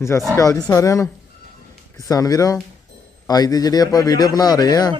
ਸਤਿ ਸ਼੍ਰੀ ਅਕਾਲ ਜੀ ਸਾਰਿਆਂ ਨੂੰ। ਕਿਸਾਨ ਵੀਰੋ, ਅੱਜ ਦੀ ਜਿਹੜੀ ਆਪਾਂ ਵੀਡੀਓ ਬਣਾ ਰਹੇ ਆ,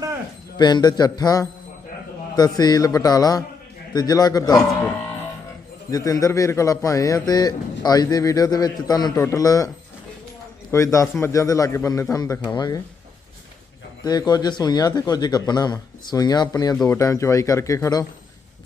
ਪਿੰਡ ਚੱਠਾ, ਤਹਿਸੀਲ ਬਟਾਲਾ ਤੇ ਜ਼ਿਲ੍ਹਾ ਗੁਰਦਾਸਪੁਰ। ਜਤਿੰਦਰ ਵੀਰ ਕੋਲ ਆਪਾਂ ਆਏ ਆ ਤੇ ਅੱਜ ਦੀ ਵੀਡੀਓ ਦੇ ਵਿੱਚ ਤੁਹਾਨੂੰ ਟੋਟਲ ਕੋਈ 10 ਮੱਝਾਂ ਦੇ ਲਾਗੇ ਬੰਨੇ ਤੁਹਾਨੂੰ ਦਿਖਾਵਾਂਗੇ। ਤੇ ਕੁਝ ਸੂਈਆਂ ਤੇ ਕੁਝ ਗੱਬਣਾ ਵਾ। ਸੂਈਆਂ ਆਪਣੀਆਂ ਦੋ ਟਾਈਮ ਚਵਾਈ ਕਰਕੇ ਖੜੋ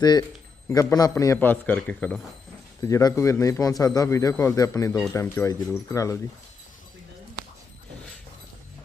ਤੇ ਗੱਬਣਾ ਆਪਣੀਆਂ ਪਾਸ ਕਰਕੇ ਖੜੋ। ਤੇ ਜਿਹੜਾ ਕੋਈ ਵੀਰ ਨਹੀਂ ਪਹੁੰਚ ਸਕਦਾ ਵੀਡੀਓ ਕਾਲ ਤੇ ਆਪਣੀ ਦੋ ਟਾਈਮ ਚਵਾਈ ਜ਼ਰੂਰ ਕਰਾ ਲਓ ਜੀ।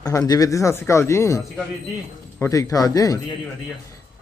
ਹਾਂਜੀ ਵੀਰ ਜੀ ਸਤਿ ਸ਼੍ਰੀ ਅਕਾਲ ਜੀ। ਸਤਿ ਸ਼੍ਰੀ ਅਕਾਲ ਵੀਰ ਜੀ। ਹੋ ਠੀਕ ਠਾਕ ਜੀ? ਵਧੀਆ ਜੀ ਵਧੀਆ।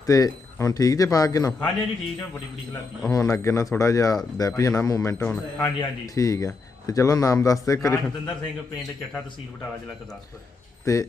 ਤੇ ਹੁਣ ਠੀਕ ਜੇ ਪਾ ਅੱਗੇ ਨਾ ਹਾਂਜੀ ਹਾਂਜੀ ਠੀਕ ਹੈ ਬੜੀ ਬੜੀ ਖਲਾਸੀ ਹੁਣ ਅੱਗੇ ਨਾ ਥੋੜਾ ਜਿਹਾ ਡੈਪੀ ਹੈ ਨਾ ਮੂਵਮੈਂਟ ਹੁਣ। ਹਾਂਜੀ ਹਾਂਜੀ। ਠੀਕ ਹੈ ਤੇ ਚਲੋ ਨਾਮ ਦੱਸ ਦੇ ਕਰੀ ਜਤਿੰਦਰ ਸਿੰਘ ਪਿੰਡ ਚੱਠਾ ਤਹਿਸੀਲ ਬਟਾਲਾ ਜ਼ਿਲ੍ਹਾ ਗੁਰਦਾਸਪੁਰ। ਤੇ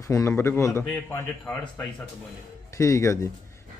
ਫੋਨ ਨੰਬਰ ਵੀ ਬੋਲ ਦਿਓ। 95682777 ਠੀਕ ਹੈ ਜੀ।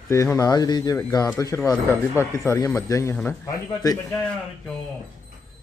ਤੇ ਹੁਣ ਆ ਜਿਹੜੀ ਜੇ ਗਾਂ ਤੋਂ ਸ਼ੁਰੂਆਤ ਕਰਦੀ ਬਾਕੀ ਸਾਰੀਆਂ ਮੱਝਾਂ ਹੀ ਆ ਹਨਾ? ਹਾਂਜੀ ਬਾਕੀ ਮੱਝਾਂ ਆ ਵਿੱਚੋਂ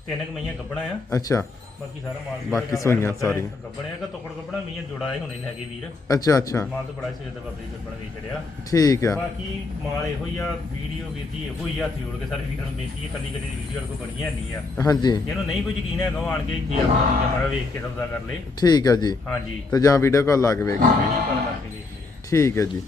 ਤਿੰਨ ਕੁ ਮਈਆਂ ਗੱਬਣਾ ਆ। ਅੱਛਾ। ਬਾਕੀ ਸਾਰਾ ਮਾਲ ਬਾਕੀ ਸੂਈਆਂ ਸਾਰੀਆਂ। ਗੱਭਣ ਆ ਕਿ ਟੁਕੜ ਗੱਬਣਾ ਮਈਆਂ ਜੋੜਾ ਇਹ ਹੁਣੇ ਲੈ ਗਏ ਵੀਰ। ਅੱਛਾ ਅੱਛਾ। ਮਾਲ ਤਾਂ ਬੜਾ ਸਵੇਰ ਦਾ ਬਾਬੇ ਜੀ ਗੱਬਣ ਵੇਚ ਰਿਹਾ। ਠੀਕ ਆ। ਬਾਕੀ ਮਾਲ ਇਹੋ ਹੀ ਆ ਵੀਡੀਓ ਵੀਰ ਜੀ ਇਹੋ ਹੀ ਹੱਥ ਜੋੜ ਕੇ ਸਾਰੇ ਵੀਰਾਂ ਨੂੰ ਬੇਨਤੀ ਹੈ ਕੱਲੀ ਕੱਲੀ ਵੀਡੀਓ ਵਾਲ ਕੋ ਬਣੀਆਂ ਨਹੀਂ ਆ। ਹਾਂਜੀ। ਜਿਹਨੂੰ ਨਹੀਂ ਕੋਈ ਯਕੀਨ ਹੈਗਾ ਉਹ ਆਣ ਕੇ ਇੱਥੇ ਆਪਣਾ ਕੈਮਰਾ ਵੇਖ ਕੇ ਸੌਦਾ ਕਰ ਲੇ। ਠੀਕ ਆ ਜੀ। ਹਾਂਜੀ। ਤੇ ਜਾਂ ਵੀਡੀਓ ਕਾਲ ਲਾ ਕੇ ਵੇਖ। ਵੀਡੀਓ ਕਾਲ ਕਰਕੇ ਵੇਖ ਲਈ ਠੀਕ ਹੈ ਜੀ।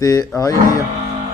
ਤੇ ਆ ਜਿਹੜੀ ਆ।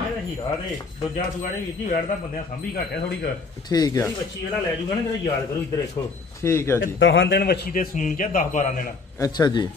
ਇਹ ਹੀਰਾ ਦੇ ਦੂਜਾ ਸੁਗਾ ਦੇ ਵੀਰ ਜੀ ਵੈੜ ਦਾ ਬੰਦਿਆਂ ਸਾਂਭੀ ਘੱਟ ਹੈ ਥੋੜੀ ਕੁ। ਠੀਕ ਆ। ਜਿਹੜੀ ਵੱਛੀ ਵਾਲਾ ਲੈ ਜੂਗਾ ਨਾ ਤੇ ਯਾਦ ਕਰੋ ਇੱਧਰ ਦੇਖੋ। ਠੀਕ ਆ ਇਹ ਜੀ। 10 ਦਿਨ ਵੱਛੀ ਦੇ ਸੂਣ ਚ 10 12 ਦਿਨ। ਅੱਛਾ ਜੀ।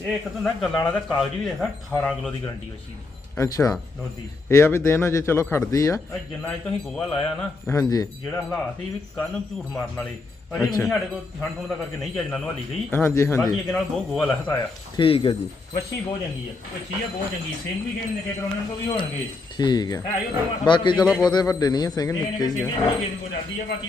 ਇਹ ਇੱਕ ਤਾਂ ਨਾ ਗੱਲਾਂ ਵਾਲਾ ਦਾ ਕਾਗਜ਼ ਵੀ ਦੇਖਾ 18 ਕਿਲੋ ਦੀ ਗਾਰੰਟੀ ਵੱਛੀ ਦੀ। ਅੱਛਾ। ਦੁੱਧ ਦੀ ਇਹ ਆ ਵੀ ਦਿਨ ਅਜੇ ਚਲੋ ਖੜਦੀ ਆ। ਇਹ ਜਿੰਨਾ ਇਹ ਤੁਸੀਂ ਗੋਹਾ ਲਾਇਆ ਨਾ ਹਾਂਜੀ। ਜਿਹੜਾ ਹਾਲਾਤ ਸੀ ਵੀ ਕੰਨ ਨੂੰ ਝੂਠ ਮਾਰਨ ਵਾਲੇ ਅਜੇ ਵੀ। ਸਾਡੇ ਕੋਲ ਠੰਡ ਠੰਡ ਦਾ ਕਰਕੇ ਨਹੀਂ ਚੱਜ ਨਾਲ ਨਵਾਲੀ ਗਈ ਹਾਂਜੀ ਬਾਕੀ ਹਾਂਜੀ ਇਹਦੇ ਨਾਲ ਬਹੁਤ ਗੋਹਾ ਲਾਤਾ ਆ। ਠੀਕ ਹੈ ਜੀ। ਵੱਛੀ ਬਹੁਤ ਚੰਗੀ ਆ। ਵੱਛੀ ਆ ਬਹੁਤ ਚੰਗੀ। ਸਿੰਘ ਵੀ ਕਿਹੜੇ ਨਿੱਕੇ ਕਰਾਉਣੇ ਕੋ ਵੀ ਹੋਣਗੇ। ਠੀਕ ਹੈ। ਤਾਂ ਬਾਕੀ ਚਲੋ ਬਹੁਤੇ ਵੱਡੇ ਨਹੀਂ ਆ ਸਿੰਘ ਨਿੱਕੇ ਨਿੱਕੇ ਹੀ ਆ। ਨਿੱਕੇ ਕੋ ਜਾਂਦੀ ਆ ਬਾਕੀ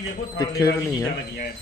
ਵੇਖੋ ਥਾਂ ਤਿੱਖੇ ਵੀ ਨਹੀਂ ਆ। ਲੱਗੀਆਂ ਆ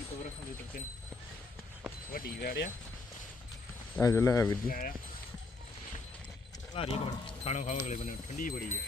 ਤੋਂ ਰੱਖਣ ਦੇ ਤੱਕ ਵੱਡੀ ਵੈੜਿਆ ਆ। ਜੋ ਲੈ ਵੀਰ ਜੀ। ਆਇਆ ਲਾਰੀ ਖਾਣਾ ਖਾਓ ਅਗਲੇ ਬੰਨੇ ਠੰਡੀ ਬੜੀ ਆ।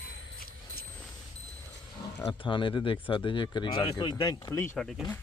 ਆ ਥਾਣੇ ਤੇ ਦੇਖ ਸਕਦੇ ਜੇ ਕਰੀ ਆਹ ਲੱਗ ਦੇਖੋ ਗਏ ਇਦਾਂ ਖੁੱਲੀ ਛੱਡ ਕੇ ਨਾ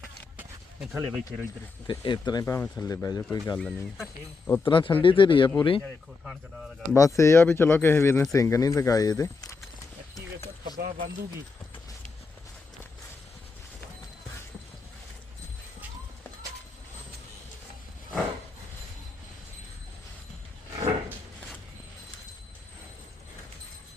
ਇਹ ਥੱਲੇ ਬੈਠੇ ਰਹੋ ਇੱਧਰ। ਤੇ ਇਸ ਤਰ੍ਹਾਂ ਹੀ ਭਾਵੇਂ ਥੱਲੇ ਬਹਿ ਜਾਓ ਕੋਈ ਗੱਲ ਨਹੀਂ। ਉਤਰਾ ਠੰਡੀ ਤੇ ਰਹੀ ਆ ਪੂਰੀ। ਇਹ ਦੇਖੋ ਥਾਣ ਕਦਾ ਲਗਾ ਬਸ ਇਹ ਆ ਵੀ ਚਲੋ ਕਿਸੇ ਵੀਰ ਨੇ ਸਿੰਘ ਨਹੀਂ ਲਗਾਏ ਇਹਦੇ। ਅੱਛੀ ਵੇਖੋ ਖੱਬਾ ਬੰਦੂਗੀ।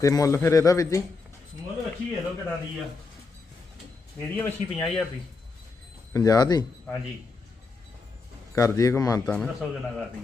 ਤੇ ਮੁੱਲ ਫਿਰ ਇਹਦਾ ਵੀਰ ਜੀ? ਮੋਰ ਅੱਛੀ ਵੇਖ ਲੋ ਕਿਦਾਂ ਦੀ ਆ। ਮੇਰੀ ਵੱਛੀ 50000 ਦੀ। 50 ਦੀ? ਹਾਂਜੀ। ਕਰ ਦਈਏ ਕੋ ਮਾਨਤਾ ਨਾ। ਦੱਸੋ ਕਿੰਨਾ ਕਰਦੀ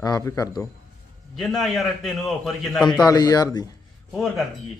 ਆਪ ਹੀ ਕਰ ਦੋ। ਜਿੰਨਾ ਯਾਰ ਤੈਨੂੰ ਆਫਰ ਜਿੰਨਾ ਕਹੇਗਾ 45000 ਦੀ। ਹੋਰ ਕਰ ਦਈਏ।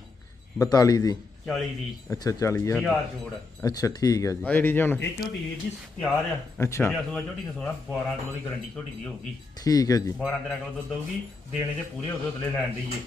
42 ਦੀ। 40 ਦੀ। ਅੱਛਾ 40000 ਹਜ਼ਾਰ ਜੋੜ। ਅੱਛਾ ਠੀਕ ਹੈ ਜੀ। ਆ ਜਿਹੜੀ ਜੀ ਹੁਣ। ਇਹ ਝੋਟੀ ਵੀਰ ਜੀ ਤਿਆਰ ਆ। ਅੱਛਾ। ਜਿਹੜਾ ਸੂਆ ਝੋਟੀ ਨੂੰ ਸੋਣਾ 12 ਕਿਲੋ ਦੀ ਗਾਰੰਟੀ ਝੋਟੀ ਦੀ ਹੋਊਗੀ। ਠੀਕ ਹੈ ਜੀ। 12 13 ਕਿਲੋ ਦੁੱਧ ਦਊਗੀ ਦੇਣੇ ਜੇ ਪੂਰੇ ਹੋ ਗਏ ਉਤਲੇ ਲੈਣ ਦੇਈਏ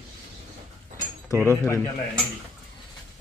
ਤੋਰੋ ਫਿਰ ਇਹਨੂੰ।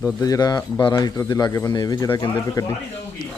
ਦੁੱਧ ਜਿਹੜਾ 12 ਲੀਟਰ ਦੇ ਲਾਗੇ ਬੰਨੇ ਇਹ ਵੀ ਜਿਹੜਾ ਕਹਿੰਦੇ ਵੀ ਕੱਢੀ। ਦੇਖੋ ਝੋਟੀ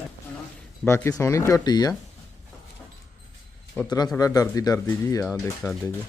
ਆ। ਬਾਕੀ ਸੋਹਣੀ ਝੋਟੀ ਆ। ਉਤਰਾ ਥੋੜਾ ਡਰਦੀ ਡਰਦੀ ਜੀ ਆ ਦੇਖ ਸਕਦੇ ਜੀ।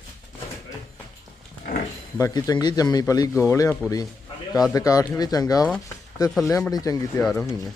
ਬਾਕੀ ਚੰਗੀ ਜੰਮੀ ਪਲੀ ਗੋਲ ਆ ਪੂਰੀ। ਕੱਦ ਕਾਠ ਵੀ ਚੰਗਾ ਵਾ ਤੇ ਥੱਲੇ ਬੜੀ ਚੰਗੀ ਤਿਆਰ ਹੋਣੀ ਆ।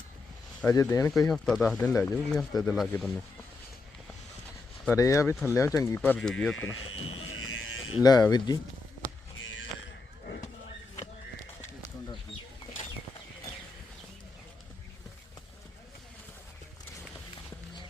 ਅਜੇ ਦੇਣ ਕੋਈ ਹਫਤਾ 10 ਦਿਨ ਲੈ ਜਾਊਗੀ ਹਫ਼ਤੇ ਦੇ ਲਾਗੇ ਬੰਨੇ। ਪਰ ਇਹ ਆ ਵੀ ਥੱਲੇ ਚੰਗੀ ਭਰ ਜੂਗੀ ਉਤਰਾ ਲੈ ਆ ਵੀਰ ਜੀ।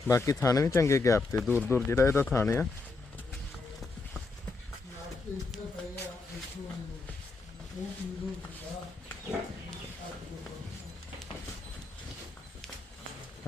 ਬਾਕੀ ਥਾਣੇ ਵੀ ਚੰਗੇ ਗੈਪ ਤੇ ਦੂਰ ਦੂਰ ਜਿਹੜਾ ਇਹਦਾ ਥਾਣੇ ਆ।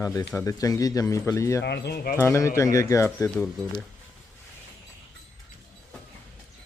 ਆ ਦੇਖ ਸਕਦੇ ਚੰਗੀ ਜੰਮੀ ਪਲੀ ਆ। ਥਾਣੇ ਵੀ ਚੰਗੇ ਗੈਪ ਤੇ ਦੂਰ ਦੂਰ ਆ।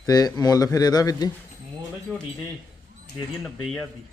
ਤੇ ਮੁੱਲ ਫਿਰ ਇਹਦਾ ਵੀਰ ਜੀ? ਮੁੱਲ ਝੋਟੀ ਦੇ ਦੇ ਦਈਏ 90000 ਦੀ।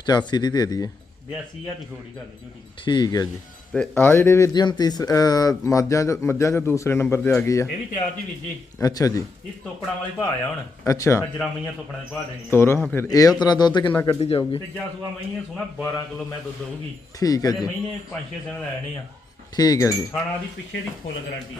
85 ਦੀ ਦੇ ਦਈਏ। 82000 ਦੀ ਛੋੜੀ ਕਰ ਲਈ ਝੋਟੀ ਦੀ ਠੀਕ ਹੈ ਜੀ। ਤੇ ਆ ਜਿਹੜੇ ਵੀਰ ਜੀ ਹੁਣ ਤੀਸ ਅਹ ਮੱਝਾਂ ਚ ਮੱਝਾਂ ਚ ਦੂਸਰੇ ਨੰਬਰ ਤੇ ਆ ਗਈ ਆ। ਇਹ ਵੀ ਤਿਆਰ ਜੀ ਵੀਰ ਜੀ। ਅੱਛਾ ਜੀ। ਇਹ ਤੋਕੜਾਂ ਵਾਲੀ ਭਾਅ ਆ ਹੁਣ। ਅੱਛਾ। ਮਈਆਂ ਤੋਕੜਾਂ ਦੀ ਭਾਅ ਦੇਣੀ ਆ। ਤੋਰੋ ਹਾਂ ਫਿਰ। ਇਹ ਉਤਰਾ ਦੁੱਧ ਕਿੰਨਾ ਕੱਢੀ ਜਾਊਗੀ? ਤੇ ਜਾ ਸੂਆ ਮਈਆਂ ਸੁਣਾ 12 ਕਿਲੋ ਮੈਂ ਦੁੱਧ ਦਊਗੀ। ਠੀਕ ਹੈ ਜੀ। ਮਹੀਨੇ 5-6 ਦਿਨ ਲੈਣੇ ਆ। ਠੀਕ ਹੈ ਜੀ। ਖਾਣਾ ਦੀ ਪਿੱਛੇ ਦੀ ਫੁੱਲ ਗਾਰੰਟੀ।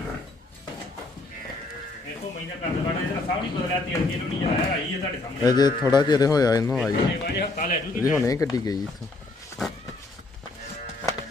ਦੇਖੋ ਮਹੀਨਾ ਕਰ ਦੇਣਾ ਇਹਦਾ ਸਭ ਨਹੀਂ ਬਦਲਿਆ ਤੇਲ ਕਿਲੋ ਨਹੀਂ ਆਇਆ ਆਈ ਹੈ ਤੁਹਾਡੇ ਸਾਹਮਣੇ। ਅਜੇ ਥੋੜਾ ਚਿਰ ਹੋਇਆ ਇਹਨੂੰ ਆਈ। ਇਹ ਵਾਜੇ ਹੱਥਾ ਲੈ ਜੂਗੀ ਅਜੇ ਹੁਣੇ ਗਈ ਇੱਥੋਂ।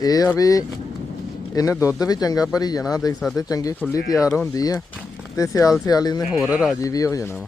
ਇਹ ਆ ਵੀ ਇਹਨੇ ਦੁੱਧ ਵੀ ਚੰਗਾ ਭਰੀ ਜਾਣਾ ਦੇਖ ਸਕਦੇ ਚੰਗੀ ਖੁੱਲੀ ਤਿਆਰ ਹੁੰਦੀ ਆ ਤੇ ਸਿਆਲ ਸਿਆਲ ਇਹਨੇ ਹੋਰ ਰਾਜੀ ਵੀ ਹੋ ਜਾਣਾ ਵਾ।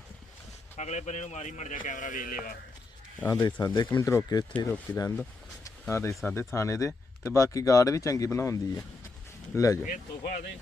ਅਗਲੇ ਬੰਨੇ ਨੂੰ ਮਾਰੀ ਮੜ ਜਾ ਕੈਮਰਾ ਵੇਖ ਲੇਵਾ। ਆਹ ਦੇਖ ਸਕਦੇ ਇੱਕ ਮਿੰਟ ਰੁਕ ਕੇ ਇੱਥੇ ਹੀ ਰੋਕੀ ਰਹਿਣ ਦੋ। ਦੇਖ ਸਕਦੇ ਥਾਣੇ ਦੇ ਤੇ ਬਾਕੀ ਗਾਰਡ ਵੀ ਚੰਗੀ ਬਣਾਉਂਦੀ ਆ। ਲੈ ਜਾਓ। ਇਹ ਤੋਹਫਾ ਦੇ।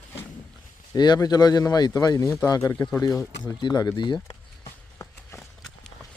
ਇਹ ਆ ਵੀ ਚਲੋ ਜੇ ਨਵਾਈ ਧਵਾਈ ਨਹੀਂ ਤਾਂ ਕਰਕੇ ਥੋੜੀ ਸੋਚੀ ਲੱਗਦੀ ਆ।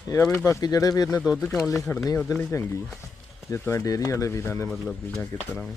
ਇਹ ਆ ਵੀ ਬਾਕੀ ਜਿਹੜੇ ਵੀਰ ਨੇ ਦੁੱਧ ਚੋਣ ਲਈ ਖੜਨੀ ਉਹਦੇ ਲਈ ਚੰਗੀ ਆ। ਜਿਸ ਤਰ੍ਹਾਂ ਡੇਅਰੀ ਵਾਲੇ ਵੀਰਾਂ ਦੇ ਮਤਲਬ ਵੀ ਜਾਂ ਕਿਸ ਤਰ੍ਹਾਂ ਵੀ।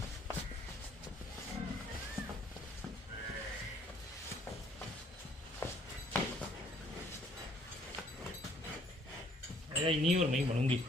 ਇਹ ਇੰਨੀ ਹੋਰ ਨਹੀਂ ਬਣੂਗੀ।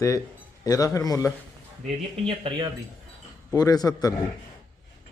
ਤੇ ਇਹਦਾ ਫਿਰ ਮੁੱਲ? ਦੇ ਦਈਏ 75000 ਦੀ। ਪੂਰੇ 70 ਦੀ।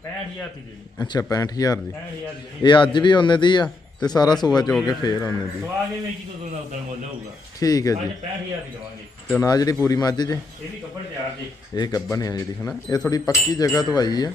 65000 ਦੀ ਦੇ ਦੀ ਅੱਛਾ 65000 ਦੀ। 65000 ਦੀ। ਇਹ ਅੱਜ ਵੀ ਉਹਨੇ ਦੀ ਆ? ਤੇ ਸਾਰਾ ਸੂਆ ਚੋ ਕੇ ਫੇਰ ਉਹਨੇ ਦੀ ਸਵਾਗ ਦੇ ਵਿੱਚ ਤੋਂ ਦਾ ਉਦੋਂ ਮੁੱਲ ਹੋਊਗਾ। ਠੀਕ ਹੈ ਅੱਜ ਜੀ 65000 ਦੀ ਤੇ ਨਾ ਜਿਹੜੀ ਪੂਰੀ ਮੱਝ ਜੇ ਇਹ ਵੀ ਕੱਪੜ ਤਿਆਰ ਜੀ। ਇਹ ਗੱਬਣ ਆ ਜਿਹੜੀ ਹਨਾ? ਇਹ ਥੋੜੀ ਪੱਕੀ ਜਗ੍ਹਾ ਤੋਂ ਆਈ ਆ।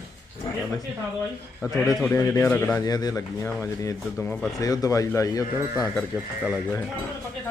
ਆ ਥੋੜੇ ਥੋੜੀਆਂ ਜਿਹੜੀਆਂ ਰਗੜਾਂ ਜਿਹੀਆਂ ਤੇ ਲੱਗੀਆਂ ਵਾ ਜਿਹੜੀਆਂ ਇੱਧਰ ਦੋਵਾਂ ਪਾਸੇ ਉਹ ਦਵਾਈ ਲਾਈ ਆ ਉਧਰ ਤਾਂ ਕਰਕੇ ਉੱਥੇ ਤਲਾ ਗਿਆ ਹੈ। ਦੇ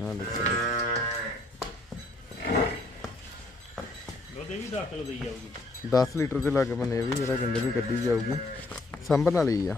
ਹਾਂ ਦੁੱਧ ਵੀ 10 ਕਿਲੋ ਦੇਈ ਜਾਊਗੀ। 10 ਲੀਟਰ ਦੇ ਲੱਗ ਬਨੇ ਵੀ ਜਿਹੜਾ ਕਹਿੰਦੇ ਵੀ ਕੱਢੀ ਜਾਊਗੀ। ਸੰਭਣ ਵਾਲੀ ਆ।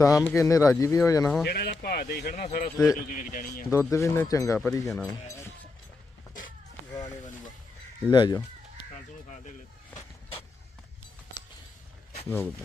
ਸਾਂਭ ਕੇ ਇਹਨੇ ਰਾਜੀ ਵੀ ਹੋ ਜਾਣਾ ਵਾ। ਜਿਹੜਾ ਇਹਦਾ ਭਾਅ ਦੇ ਖੜਨਾ ਸਾਰਾ ਸੂਟ ਚੁੱਕੀ ਵਿਕ ਜਾਣੀ ਆ। ਦੁੱਧ ਵੀ ਇਹਨੇ ਚੰਗਾ ਭਰੀ ਜਾਣਾ ਵਾ। ਲੈ ਜਾਓ। ਸੰਤੂ ਨੂੰ ਖਾ ਦੇ ਅਗਲੇ ਰੋਕ ਦੋ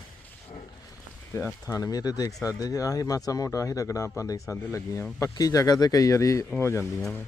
ਤੇ ਆ ਥਣ ਵੀ ਤੇ ਦੇਖ ਸਕਦੇ ਜੇ ਆਹੀ ਮਾਸਾ ਮੋਟਾ ਆਹੀ ਰਗੜਾਂ ਆਪਾਂ ਦੇਖ ਸਕਦੇ ਲੱਗੀਆਂ ਵਾਂ। ਪੱਕੀ ਜਗ੍ਹਾ ਤੇ ਕਈ ਵਾਰੀ ਹੋ ਜਾਂਦੀਆਂ ਵਾ।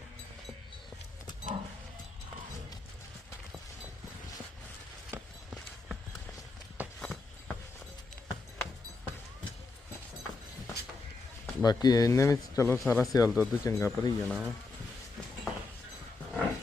ਬਾਕੀ ਇਹਨੇ ਵਿੱਚ ਚਲੋ ਸਾਰਾ ਸਿਆਲ ਦੁੱਧ ਚੰਗਾ ਭਰੀ ਜਾਣਾ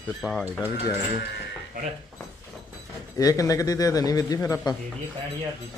ਤੇ ਭਾਅ ਇਹਦਾ ਵੀ ਗਿਆ ਜੀ। ਫੜ ਇਹ ਕਿੰਨੇ ਕੁ ਦੀ ਦੇਣੀ ਵੀਰ ਜੀ ਫਿਰ ਆਪਾਂ? ਦੇ ਦਈਏ 65000 ਦੀ।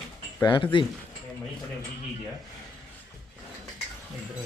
65 ਦੀ? ਮਈ ਥਲੇ ਉਹਦੀ ਚੀਜ਼ ਆ। ਇੱਧਰ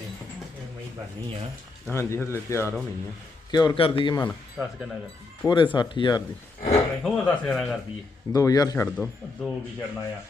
ਮਈ ਬਣਨੀ ਆ। ਹਾਂਜੀ ਹਲੇ ਤਿਆਰ ਹੋਣੀ ਹੈ ਕਿ ਹੋਰ ਕਰ ਦਈਏ ਮਨ? ਦੱਸ ਕਿੰਨਾ ਕਰਦੀ ਪੂਰੇ 60000 ਦੀ। ਨਹੀਂ ਹੋਰ ਦੱਸ ਕਿੰਨਾ ਕਰਦੀ ਏ 2000 ਛੱਡ ਦੋ। ਦੋ ਵੀ ਚੜਨਾ ਆ।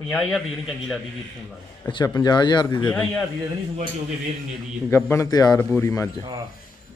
50000 ਦੀ ਨਹੀਂ ਚੰਗੀ ਲੱਗਦੀ ਵੀਰ ਫੋਨ ਲਾ ਅੱਛਾ 50000 ਦੀ ਦੇ ਦੇ। 50000 ਦੀ ਦੇ ਨਹੀਂ ਸੂਆ ਚੋ ਕੇ ਫੇਰ ਇੰਨੇ ਦੀ ਗੱਬਣ ਤਿਆਰ ਪੂਰੀ ਮੱਝ। ਹਾਂ।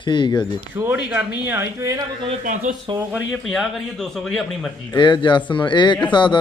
ਠੀਕ ਹੈ ਜੀ। ਛੋੜ ਹੀ ਕਰਨੀ ਆ ਇਹ ਚੋ ਇਹ ਨਾ ਕੋਈ ਕਹੇ 500 100 ਕਰੀਏ 50 ਕਰੀਏ 200 ਕਰੀਏ ਆਪਣੀ ਮਰਜ਼ੀ ਇਹ ਜਸ ਨੂੰ ਇਹ ਇੱਕ ਹਿਸਾਬ ਦਾ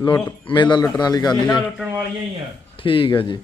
ਲੁੱਟ ਮੇਲਾ ਲੁੱਟਣ ਵਾਲੀ ਗੱਲ ਹੀ ਮੇਲਾ ਹੈ ਲੁੱਟਣ ਵਾਲੀਆਂ ਹੀ ਆ। ਠੀਕ ਹੈ ਜੀ।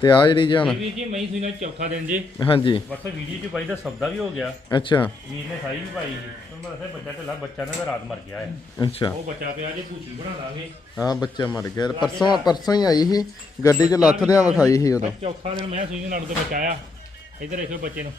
ਤੇ ਆ ਜਿਹੜੀ ਜੀ ਹੁਣ ਵੀਰ ਜੀ ਮਈ ਨਾਲ ਚੌਥਾ ਦਿਨ ਜੇ। ਹਾਂਜੀ। ਬਸ ਵੀਡੀਓ ਚ ਬਾਈ ਦਾ ਸੌਦਾ ਵੀ ਹੋ ਗਿਆ। ਅੱਛਾ। ਵੀਰ ਨੇ ਸਾਈ ਵੀ ਪਾਈ ਤੁਹਾਨੂੰ ਦੱਸਿਆ ਬੱਚਾ ਢਿੱਲਾ ਬੱਚਾ ਨਾ ਰਾਤ ਮਰ ਗਿਆ ਹੈ। ਅੱਛਾ। ਉਹ ਬੱਚਾ ਪਿਆ ਜੇ ਭੂਚੀ ਬਣਾ ਦਾਂਗੇ ਆ ਬੱਚਾ ਮਰ ਗਿਆ। ਪਰਸੋਂ ਪਰਸੋਂ ਹੀ ਆਈ ਸੀ। ਗੱਡੀ 'ਚ ਲੱਥਦਿਆਂ ਵਿਖਾਈ ਸੀ ਉਦੋਂ। ਚੌਥਾ ਦਿਨ ਮੈਂ ਸੂਈ ਨਾਲ ਤੋਂ ਬਚਾਇਆ ਇੱਧਰ ਦੇਖੋ ਬੱਚੇ ਨੂੰ।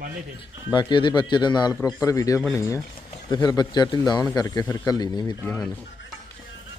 ਬੰਨੇ ਤੇ। ਬਾਕੀ ਇਹਦੇ ਬੱਚੇ ਦੇ ਨਾਲ ਪ੍ਰੋਪਰ ਵੀਡੀਓ ਬਣੀ ਆ। ਤੇ ਫਿਰ ਬੱਚਾ ਢਿੱਲਾ ਹੋਣ ਕਰਕੇ ਫਿਰ ਕੱਲੀ ਨਹੀਂ ਵੀਦੀ ਹਨ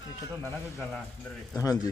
ਇੱਕ ਤਾਂ ਨਾ ਕੋਈ ਗੱਲਾਂ ਅੰਦਰ ਵੇਖ। ਹਾਂਜੀ।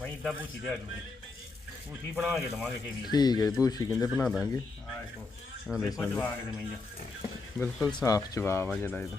ਮੈਂ ਇਦਾਂ ਭੂਚੀ ਦੇ ਆ ਜੂਗੀ ਭੂਚੀ ਬਣਾ ਕੇ ਦਵਾਂਗੇ ਕੇ ਵੀ ਠੀਕ ਹੈ ਬੂਸ਼ੀ ਕਹਿੰਦੇ ਬਣਾ ਦਾਂਗੇ ਆ ਦੇਖੋ ਦੇਖ ਦੇਖੋ ਜਵਾ ਕੇ ਮਈਆ ਬਿਲਕੁਲ ਸਾਫ਼ ਜਵਾਬ ਆ ਜਿਹੜਾ ਇਹਦਾ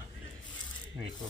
ਵੇਖੋ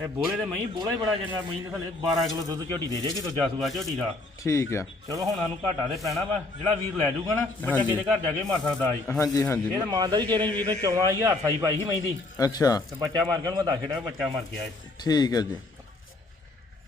ਇਹ ਬੋਲੇ ਦੇ ਮਈ ਬੋਲਾ ਹੀ ਬੜਾ ਚੰਗਾ ਮਈ ਦੇ ਥੱਲੇ 12 ਕਿਲੋ ਦੁੱਧ ਝੋਟੀ ਦੇ ਦੇਗੀ ਦੂਜਾ ਸੂਆ ਝੋਟੀ ਦਾ ਠੀਕ ਆ ਚਲੋ ਹੁਣ ਸਾਨੂੰ ਘਾਟਾ ਦੇ ਪੈਣਾ ਵਾ ਜਿਹੜਾ ਵੀਰ ਲੈ ਜਾਊਗਾ ਨਾ ਬੱਚਾ ਕਿਹਦੇ ਘਰ ਜਾ ਕੇ ਮਰ ਸਕਦਾ ਜੀ ਹਾਂਜੀ ਹਾਂਜੀ ਇਹ ਮਾਂ ਦਾ ਵੀ ਕਿਹੜੇ ਵੀਰ ਨੇ 14000 ਸਾਈ ਪਾਈ ਸੀ ਮਈ ਦੀ ਅੱਛਾ ਤੇ ਬੱਚਾ ਮਰ ਗਿਆ ਉਹਨੂੰ ਮੈਂ ਦੱਸ ਛੜਿਆ ਬੱਚਾ ਮਰ ਗਿਆ ਠੀਕ ਹੈ ਜੀ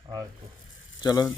ਆ ਦੇਖੋ ਚਲੋ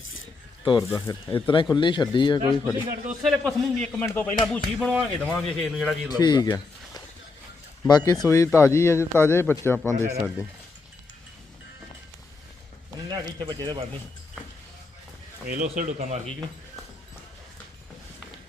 ਤੋਰ ਦੋ ਫਿਰ। ਇਤਨਾ ਹੀ ਖੁੱਲੀ ਛੱਡੀ ਆ ਕੋਈ ਖੁੱਲੀ ਕੱਢ ਕੇ ਉਸੇ ਵੇਲੇ ਪਸਮੂਗੀ 1 ਮਿੰਟ ਤੋਂ ਪਹਿਲਾਂ ਭੂਸੀ ਬਣਵਾ ਕੇ ਦਵਾਂਗੇ ਫੇਰ ਨੂੰ ਜਿਹੜਾ ਵੀਰ ਲਊਗਾ। ਠੀਕ ਹੈ ਬਾਕੀ ਸੂਈ ਤਾਜੀ ਹੈ ਜੀ ਤਾਜ਼ਾ ਹੀ ਬੱਚਾ ਆਪਾਂ ਦੇਖ ਸਕਦੇ। ਇੰਨਾ ਕਿ ਇੱਥੇ ਬੱਚੇ ਦੇ ਬੰਦ ਨਹੀਂ। ਇਹ ਲੋ ਸੇ ਡੁੱਕਾ ਮਾਰ ਗਈ ਕਿ ਨਹੀਂ?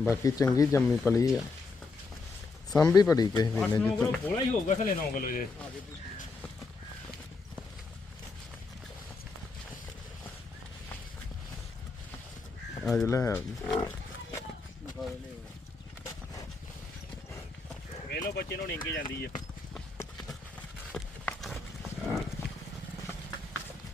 ਬਾਕੀ ਚੰਗੀ ਜੰਮੀ ਪਲੀ ਆ। ਸੰਭੀ ਪੜੀ ਕਿਸੇ ਅੱਠ ਨੇ ਨੌ ਜਿੱਥੇ। ਕਿਲੋ ਬੋਲਾ ਹੀ ਹੋਊਗਾ ਥਲੇ 9 ਕਿਲੋ ਦੇ ਆ ਜੋ ਲੈ ਆ। ਬੱਚੇ ਨੂੰ ਨਿੰਗੇ ਜਾਂਦੀ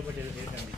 ਬੱਚੇ ਫੇਰ ਜਾਂਦੀ।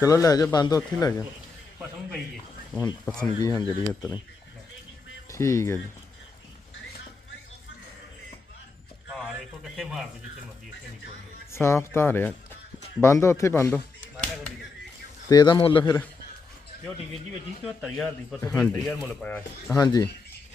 ਚਲੋ ਲੈ ਜਾ ਬੰਦ ਉੱਥੇ ਹੀ ਲੈ ਜਾ। ਪਸਮ ਪਈ ਹੈ ਹੁਣ ਪਸੰਦੀ ਹਾਂ ਜਿਹੜੀ ਇਤਨਾ ਹੀ ਠੀਕ ਹੈ ਜੀ। ਹਾਂ ਜਿੱਥੇ ਮਰਦੀ ਇੱਥੇ ਨਹੀਂ ਕੋਈ ਸਾਫ਼ ਧਾਰਿਆ। ਬੰਦ ਉੱਥੇ ਬੰਦ ਤੇ ਇਹਦਾ ਮੁੱਲ ਫਿਰ? ਝੋਟੀ ਵੀਰ ਜੀ ਵੇਚੀ 74000 ਦੀ ਪਰ ਹਾਂਜੀ। 70000 ਮੁੱਲ ਪਾਇਆ ਸੀ। ਹਾਂਜੀ।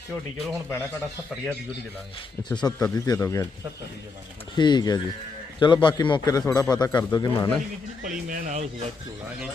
ਝੋਟੀ ਚਲੋ ਹੁਣ ਪੈਣਾ ਘਟਾ 70000 ਦੀ ਝੋਟੀ ਦੇ ਦਾਂਗੇ ਅੱਛਾ 70 ਦੀ ਦੇ ਦੋਗੇ ਅੱਜ। 70 ਦੀ ਦੇ ਦਾਂਗੇ ਠੀਕ ਹੈ ਜੀ। ਚਲੋ ਬਾਕੀ ਮੌਕੇ ਤੇ ਥੋੜਾ ਪਤਾ ਕਰ ਦੋਗੇ ਪਲੀ ਮੈਂ ਨਾ ਉਸ ਵਕਤ ਚੋਲਾਂਗੇ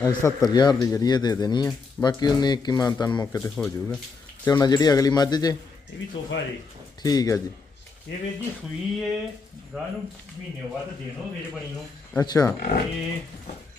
ਅੱਜ 70000 ਦੀ ਜਿਹੜੀ ਇਹ ਦੇ ਦੇਣੀ ਆ। ਬਾਕੀ ਉਹਨੇ ਇੱਕ ਹੀ ਮਾਨਤਾਨ ਮੌਕੇ ਤੇ ਹੋ ਜਾਊਗਾ। ਤੇ ਹੁਣ ਜਿਹੜੀ ਅਗਲੀ ਮੱਝ ਜੇ? ਇਹ ਵੀ ਤੋਹਫਾ ਜੀ। ਠੀਕ ਹੈ ਜੀ। ਇਹ ਵੀਰ ਜੀ ਸੂਈ ਏ ਗਾਂ ਨੂੰ ਮਹੀਨੇ ਬਾਅਦ ਦੇਣੋ ਮੇਰੇ ਬਣੀ ਨੂੰ। ਅੱਛਾ। ਇਹ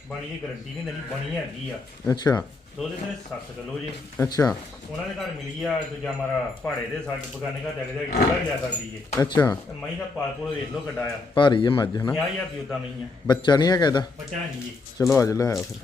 ਬਣੀ ਦੀ ਗਰੰਟੀ ਨਹੀਂ ਦਿੰਦੀ ਬਣੀ ਹੈਗੀ ਆ। ਅੱਛਾ। ਦੋ ਦੇ ਤੇ 7 ਕਿਲੋ ਜੇ। ਅੱਛਾ। ਉਹਨਾਂ ਦੇ ਘਰ ਮਿਲੀ ਆ ਦੂਜਾ ਮਾਰਾ ਪਹਾੜੇ ਦੇ ਸਾਡੇ ਬਗਾਨੇ ਘਰ ਜਾ ਕੇ ਜਾ ਕੇ ਲਿਆ ਸਕਦੀ ਏ ਅੱਛਾ। ਤੇ ਦਾ ਪਾਲ ਕੋਲ ਵੇਖ ਲੋ ਗੱਡਾ ਆ। ਭਾਰੀ ਹੈ ਮੱਝ ਹਨਾ? 50000 ਦੀ ਉਦਾਂ ਨਹੀਂ ਆ। ਬੱਚਾ ਨਹੀਂ ਹੈਗਾ ਇਹਦਾ? ਬੱਚਾ ਨਹੀਂ ਜੀ। ਚਲੋ ਅੱਜ ਲੈ ਆਓ ਫਿਰ।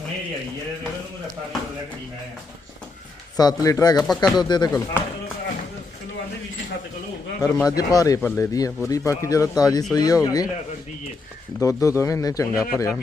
ਹੁਣੇ ਦੀ ਆਈ ਹੈ ਇਹਨੂੰ ਮੈਂ ਰਸਤਾ ਨਹੀਂ ਬਦਲਿਆ ਕਿ ਮੈਂ। 7 ਲੀਟਰ ਹੈਗਾ ਪੱਕਾ ਦੁੱਧ ਇਹਦੇ ਕੋਲ। 7 ਕਿਲੋ ਕਿਲੋ ਆਂਦੇ ਵਿੱਚ 7 ਕਿਲੋ ਹੋਊਗਾ ਪਰ ਮੱਝ ਭਾਰੇ ਪੱਲੇ ਦੀ ਹੈ ਪੂਰੀ ਬਾਕੀ ਜਦੋਂ ਤਾਜੀ ਸੂਈ ਹੋਊਗੀ ਦੁੱਧ ਦੋ ਮਹੀਨੇ ਚੰਗਾ ਭਰਿਆ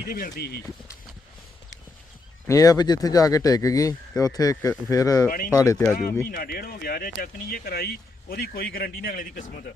ਇਹ ਆ ਵੀ ਜਿੱਥੇ ਜਾ ਕੇ ਟਿਕ ਗਈ ਤੇ ਉੱਥੇ ਇੱਕ ਫਿਰ ਪਹਾੜੇ ਤੇ ਆ ਜਾਊਗੀ। ਮਹੀਨਾ ਡੇਢ ਹੋ ਗਿਆ ਜੇ ਚੱਕ ਨਹੀਂ ਇਹ ਕਰਾਈ ਉਹਦੀ ਕੋਈ ਗਾਰੰਟੀ ਨਹੀਂ ਅਗਲੇ ਦੀ ਕਿਸਮਤ।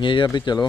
ਇਹ ਆ ਵੀ ਚਲੋ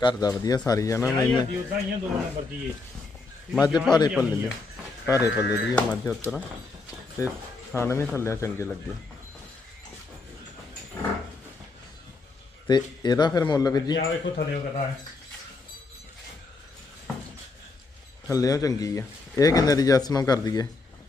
ਘਰ ਦਾ ਵਧੀਆ ਸਾਰੀ ਜਾਣਾ ਦੀ ਉਦਾਂ ਹੀ ਦੋ ਨੰਬਰ ਦੀ ਏ ਮੱਝ ਭਾਰੇ ਪੱਲੇ ਦੀ ਭਾਰੇ ਪੱਲੇ ਦੀ ਆ ਮੱਝ ਉਤਰ। ਤੇ ਖਾਣ ਵੀ ਥੱਲੇ ਚੰਗੇ ਲੱਗੇ। ਤੇ ਇਹਦਾ ਫਿਰ ਮੁੱਲ ਵੀਰ ਜੀ? ਆ ਵੇਖੋ ਥੱਲੇ ਉਹ ਕਹਦਾ ਹੈ। ਥੱਲੇੋਂ ਚੰਗੀ ਆ। ਇਹ ਕਿੰਨੇ ਦੀ ਜੈਸ ਨੂੰ ਕਰ ਦਈਏ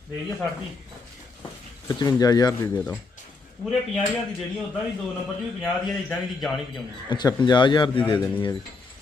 ਦੇ ਦਈਏ 60 ਦੀ। 55000 ਦੀ ਦੇ ਦਿਓ। ਪੂਰੇ 50000 ਦੀ ਦੇਣੀ ਉਦਾਂ ਵੀ ਦੋ ਨੰਬਰ 'ਚ ਵੀ 50 ਦੀ ਹੈ ਇਦਾਂ ਵੀ ਦੀ ਜਾਣ ਹੀ ਪਜਾਉਣੀ ਅੱਛਾ 50000 ਦੀ ਦੇ ਦੇਣੀ ਹੈ ਵੀ।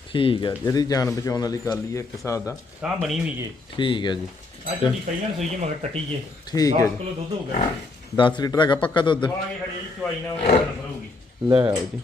ਠੀਕ ਹੈ ਜਿਹਦੀ ਜਾਨ ਬਚਾਉਣ ਵਾਲੀ ਗੱਲ ਹੀ ਹੈ ਇੱਕ ਹਿਸਾਬ ਦਾ। ਤਾਂ ਬਣੀ ਹੋਈ ਜੇ। ਠੀਕ ਹੈ ਜੀ। ਆ ਝੋਟੀ ਪਈਆਂ ਸੂਈ ਜੇ ਮਗਰ ਕੱਟੀ ਜੇ। ਠੀਕ ਹੈ 10 ਜੀ। ਕਿਲੋ ਦੁੱਧ ਹੋ ਗਿਆ 10 ਲੀਟਰ ਹੈਗਾ ਪੱਕਾ ਦੁੱਧ? ਉਹ ਨੰਬਰ ਹੋਊਗੀ ਲੈ ਆਓ ਜੀ।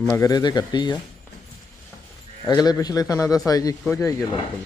ਮਗਰ ਇਹਦੇ ਕੱਟੀ ਆ। ਅਗਲੇ ਪਿਛਲੇ ਥਾਂ ਦਾ ਸਾਈਜ਼ ਇੱਕੋ ਜਿਹਾ ਹੀ ਹੈ ਲਗਭਗ।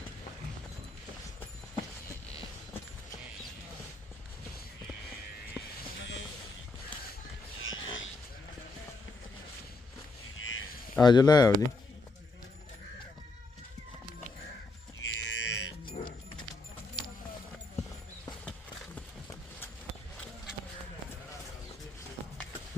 ਆ ਆਜੋ, ਲੈ ਆਓ ਜੀ।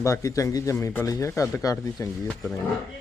ਬਾਕੀ ਚੰਗੀ ਜੰਮੀ ਪਲੀ ਹੈ, ਕੱਦ ਕਾਠ ਦੀ ਚੰਗੀ ਇਸ ਤਰ੍ਹਾਂ ਹੀ।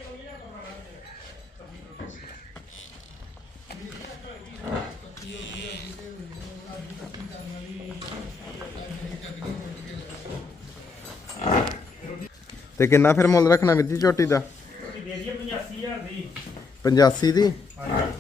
ਤੇ ਕਿੰਨਾ ਫਿਰ ਮੁੱਲ ਰੱਖਣਾ ਵੀਰ ਜੀ ਝੋਟੀ ਦਾ? ਦੇ ਦਈਏ 85000 ਦੀ। 85 ਦੀ? ਹਾਂਜੀ।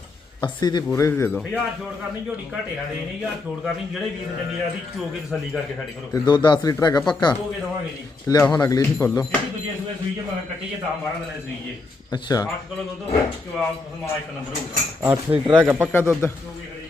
80 ਦੀ ਪੂਰੇ ਦੀ ਦੇ ਦਿਓ। ਹਜ਼ਾਰ ਛੋੜ ਕਰਨੀ ਝੋਟੀ ਘਾਟੇ ਨਾ ਦੇਣੀ ਹਜ਼ਾਰ ਛੋੜ ਕਰਨੀ ਜਿਹੜੇ ਵੀਰ ਚੰਗੀ ਆ ਦੀ ਚੋ ਕੇ ਤਸੱਲੀ ਕਰਕੇ ਸਾਡੇ ਕੋਲ ਤੇ ਦੋ 10 ਲੀਟਰ ਹੈਗਾ ਪੱਕਾ? ਚੋ ਕੇ ਦਵਾਂਗੇ ਜੀ। ਤੇ ਲਿਆ ਹੁਣ ਅਗਲੀ ਵੀ ਖੋਲੋ। ਜਿਹੜੀ ਦੂਜੇ ਸੂਏ ਸੂਈ ਜੇ ਮਗਰ ਕੱਟੀ ਜੇ 10 12 ਦਿਨਾਂ ਦੀ ਸੂਈ ਜੇ। ਅੱਛਾ। 8 ਕਿਲੋ ਦੁੱਧ ਜਵਾਬ ਸਮਾਜ ਇੱਕ ਨੰਬਰ ਹੋਊਗਾ। 8 ਲੀਟਰ ਹੈਗਾ ਪੱਕਾ ਦੁੱਧ? ਚੋ ਕੇ ਖੜੀ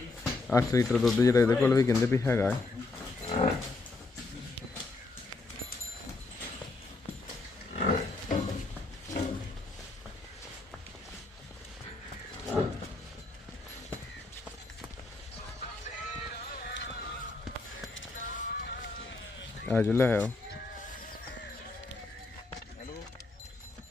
8 ਲੀਟਰ ਦੁੱਧ ਜਿਹੜਾ ਇਹਦੇ ਕੋਲ ਵੀ ਕਹਿੰਦੇ ਵੀ ਹੈਗਾ ਹੈ। ਆਜੋ, ਲੈ ਆਓ।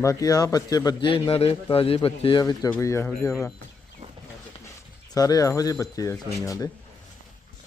ਬਾਕੀ ਆ ਬੱਚੇ ਬੱਜੇ ਇਹਨਾਂ ਦੇ, ਤਾਜੇ ਬੱਚੇ ਆ, ਵਿੱਚੋਂ ਕੋਈ ਇਹੋ ਜਿਹਾ ਵਾ ਸਾਰੇ ਇਹੋ ਜਿਹੇ ਬੱਚੇ ਆ ਸੂਈਆਂ ਦੇ।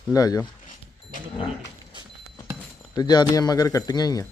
ਲੈ ਜਾਓ। ਤੇ ਜਿਆਦੀਆਂ ਮਗਰ ਕੱਟੀਆਂ ਹੀ ਆ।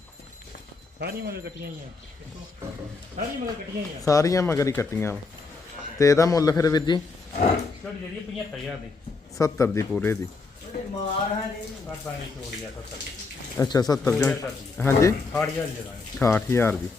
ਸਾਰੀਆਂ ਮਗਰ ਕੱਟੀਆਂ ਹੀ ਆ। ਦੇਖੋ, ਸਾਰੀਆਂ ਮਗਰ ਕੱਟੀਆਂ ਹੀ ਆ। ਸਾਰੀਆਂ ਮਗਰ ਹੀ ਕੱਟੀਆਂ ਵਾ। ਤੇ ਇਹਦਾ ਮੁੱਲ ਫਿਰ ਵੀਰ ਜੀ? ਛੋਟੀ ਜਿਹੜੀ 75000 ਦੀ। 70 ਦੀ ਪੂਰੇ ਦੀ। ਕਰਦਾ ਨਹੀਂ ਚੋੜੀਆ 70 ਅੱਛਾ 70 ਜੋ ਦੀ। ਹਾਂਜੀ? 60000 ਦੀ ਦਾਂਗੇ 68000 ਦੀ।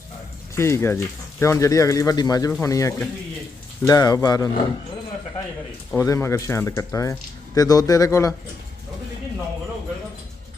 ਠੀਕ ਹੈ ਜੀ। ਤੇ ਹੁਣ ਜਿਹੜੀ ਅਗਲੀ ਵੱਡੀ ਮੱਝ ਵਿਖਾਉਣੀ ਹੈ ਇੱਕ। ਲੈ ਆਓ ਬਾਹਰ ਉਹਨਾਂ। ਨੂੰ ਉਹਦੇ ਮਗਰ ਕਟਾ ਜੇ ਕਰੇ। ਉਹਦੇ ਮਗਰ ਸ਼ਾਂਦ ਕੱਟਾ ਹੈ ਤੇ ਦੁੱਧ ਇਹਦੇ ਕੋਲ ਉਹਦੇ ਵਿੱਚ 9 ਕਿਲੋ ਹੋ ਗਿਆ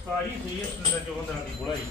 ਸਾਰੀ ਸੂਈ ਏ ਸੁੰਦਰ ਜੋ ਦਿਨਾਂ ਦੀ ਬੋਲਾ ਹੀ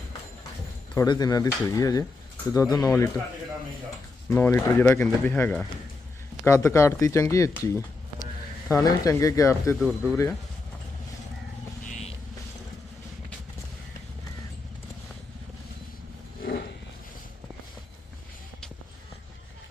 ਥੋੜੇ ਦਿਨਾਂ ਦੀ ਸੂਈ ਹੈ ਜੇ ਤੇ ਦੁੱਧ 9 ਲੀਟਰ ਕੰਨ 9 ਲੀਟਰ ਜਿਹੜਾ ਕਹਿੰਦੇ ਵੀ ਹੈਗਾ। ਕੱਦ ਕਾਟਤੀ ਚੰਗੀ ਅੱਛੀ ਥਾਣੇ ਵੀ ਚੰਗੇ ਗੈਪ ਤੇ ਦੂਰ ਦੂਰ ਆ।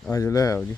ਆਜੋ ਲੈ ਆਓ ਜੀ।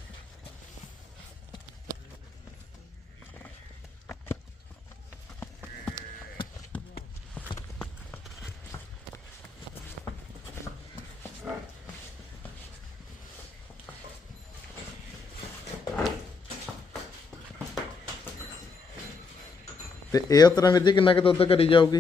ਇਹ ਉਤਰਾ ਵੀਰ ਜੀ ਕਿੰਨਾ ਕੁ ਦੁੱਧ ਕਰੀ ਜਾਊਗੀ?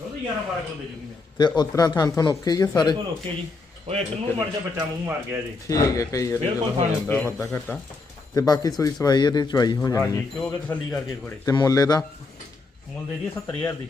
ਦੁੱਧ 11 12 ਕਿਲੋ ਦੇ ਜੂਗੀ ਤੇ ਉਤਰਾ ਥਣ ਥਣ ਔਖੇ ਹੀ ਆ ਸਾਰੇ? ਬਿਲਕੁਲ ਓਕੇ ਜੀ। ਉਹ ਇੱਕ ਨੂੰ ਮੜ ਜਾ ਬੱਚਾ ਮੂੰਹ ਮਾਰ ਗਿਆ ਜੀ ਠੀਕ ਹੈ ਕਈ ਵਾਰੀ ਬਿਲਕੁਲ ਜਦੋਂ ਹੋ ਥਣ ਜਾਂਦਾ ਓਕੇ। ਵੱਧਾ ਘਟਾ। ਤੇ ਬਾਕੀ ਸੂਈ ਸਵਾਈ ਇਹਦੀ ਚਵਾਈ ਹੋ ਜਾਣੀ ਹਾਂਜੀ ਹੈ। ਕਿਉਂ ਕਿ ਤਸੱਲੀ ਕਰਕੇ ਕੋੜੇ ਤੇ ਮੁੱਲੇ ਦਾ? ਮੁੱਲ ਦੇ ਦੀ 70000 ਦੀ।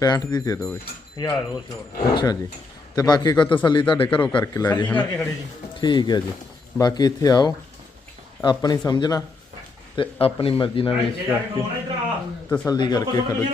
65 ਦੀ ਦੇ ਦਿਓ 1000 ਹੋਰ ਛੋੜ ਅੱਛਾ ਜੀ। ਤੇ ਬਾਕੀ ਕੋਈ ਤਸੱਲੀ ਤੁਹਾਡੇ ਘਰੋਂ ਕਰਕੇ ਲੈ ਜੀ ਤਸੱਲੀ ਹਨਾ? ਕਰਕੇ ਖੜੇ ਜੀ। ਠੀਕ ਹੈ ਜੀ। ਬਾਕੀ ਇੱਥੇ ਆਓ। ਆਪਣੀ ਸਮਝਣਾ ਤੇ ਆਪਣੀ ਮਰਜ਼ੀ ਨਾਲ ਵੇਚ ਕਰਕੇ ਤਸੱਲੀ ਕਰਕੇ ਖੜੋ